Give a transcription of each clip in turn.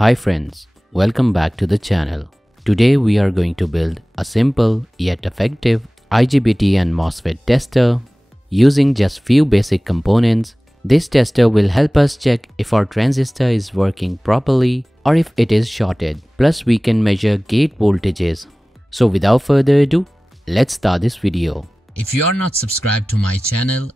Hi friends, welcome back to the channel. Today we are going to build a simple yet effective IGBT and MOSFET tester using just few basic components. This tester will help us check if our transistor is working properly or if it is shorted. Plus we can measure gate voltages. So without further ado, let's start this video. If you are not subscribed to my channel,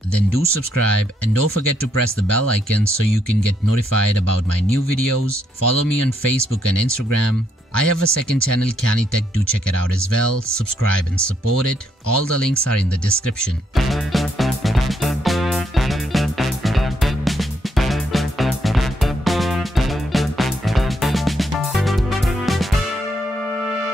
then do subscribe and don't forget to press the bell icon so you can get notified about my new videos. Follow me on Facebook and Instagram. I have a second channel Canitech, do check it out as well. Subscribe and support it. All the links are in the description.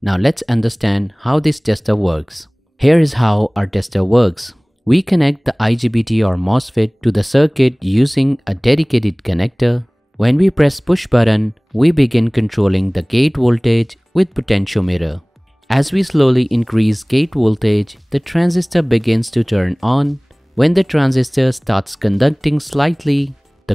Now let's understand how this tester works. Here is how our tester works. We connect the IGBT or MOSFET to the circuit using a dedicated connector. When we press push button, we begin controlling the gate voltage with potentiometer. As we slowly increase gate voltage, the transistor begins to turn on. When the transistor starts conducting slightly, the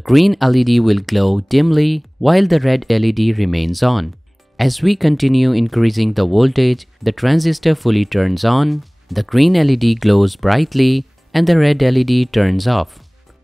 green LED will glow dimly while the red LED remains on. As we continue increasing the voltage, the transistor fully turns on, the green LED glows brightly and the red LED turns off.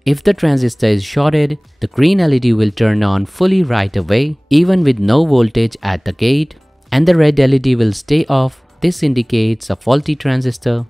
If the transistor is shorted, the green LED will turn on fully right away even with no voltage at the gate and the red LED will stay off. This indicates a faulty transistor.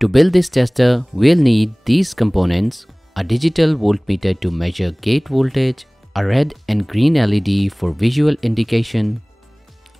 To build this tester, we'll need these components, a digital voltmeter to measure gate voltage, a red and green LED for visual indication,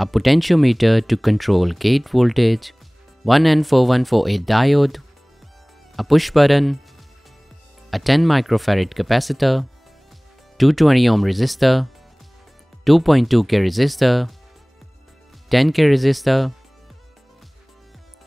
a potentiometer to control gate voltage, one N4148 diode, a push button, a 10 microfarad capacitor, 220 ohm resistor, 2.2k resistor, 10k resistor,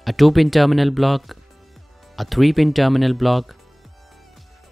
a 2 pin terminal block, a 3 pin terminal block,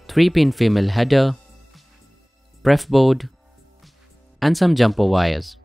3 pin female header, perf board, and some jumper wires.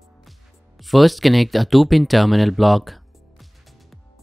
First connect a 2 pin terminal block.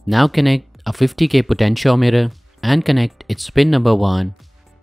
Now connect a 50k potentiometer and connect its pin number 1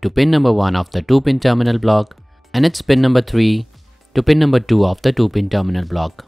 to pin number 1 of the 2 pin terminal block and its pin number 3 to pin number 2 of the 2 pin terminal block.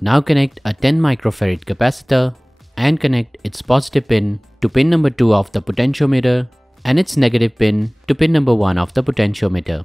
Now connect a 10 microfarad capacitor and connect its positive pin to pin number 2 of the potentiometer and its negative pin to pin number 1 of the potentiometer.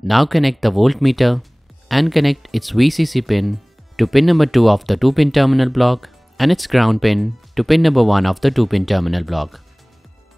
Now connect the voltmeter and connect its VCC pin to pin number 2 of the 2 pin terminal block and its ground pin to pin number 1 of the 2 pin terminal block.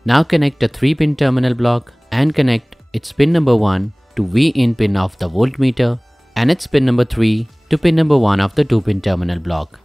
Now connect a 3 pin terminal block and connect its pin number 1 to V in pin of the voltmeter and its pin number 3 to pin number 1 of the 2 pin terminal block.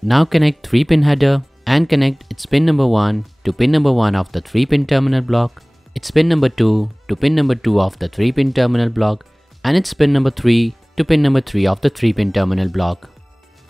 Now connect 3 pin header and connect its pin number 1 to pin number 1 of the 3 pin terminal block, its pin number 2 to pin number 2 of the 3 pin terminal block and its pin number 3 to pin number 3 of the 3 pin terminal block.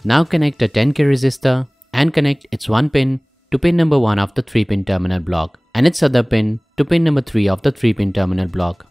Now connect a 10k resistor and connect its 1 pin to pin number 1 of the 3 pin terminal block and its other pin to pin number 3 of the 3 pin terminal block.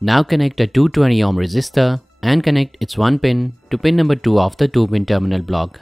Now connect a 220 ohm resistor and connect its 1 pin to pin number 2 of the 2 pin terminal block.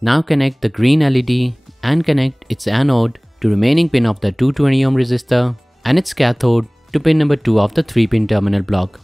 Now connect the green LED and connect its anode to remaining pin of the 220 ohm resistor and its cathode to pin number 2 of the 3 pin terminal block.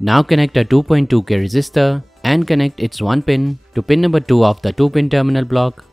Now connect a 2.2k resistor and connect its 1 pin to pin number 2 of the 2 pin terminal block.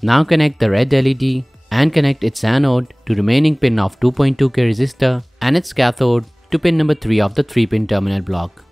Now connect the red LED and connect its anode to remaining pin of 2.2k resistor and its cathode to pin number 3 of the 3 pin terminal block.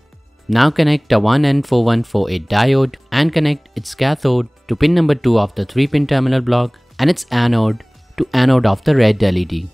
Now connect a 1N4148 diode and connect its cathode to pin number 2 of the 3 pin terminal block and its anode to anode of the red LED.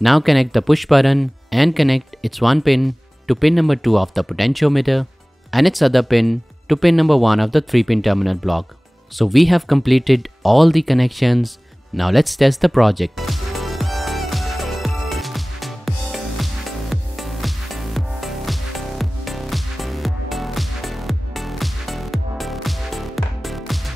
Now connect the push button and connect its 1 pin to pin number 2 of the potentiometer and its other pin to pin number 1 of the 3 pin terminal block. So we have completed all the connections. Now let's test the project.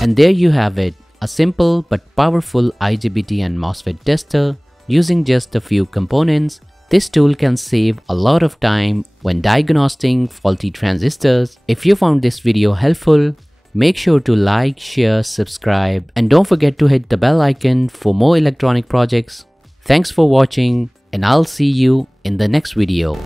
And there you have it, a simple but powerful IGBT and MOSFET tester using just a few components. This tool can save a lot of time when diagnosing faulty transistors. If you found this video helpful, make sure to like, share, subscribe and don't forget to hit the bell icon for more electronic projects. Thanks for watching and I'll see you in the next video.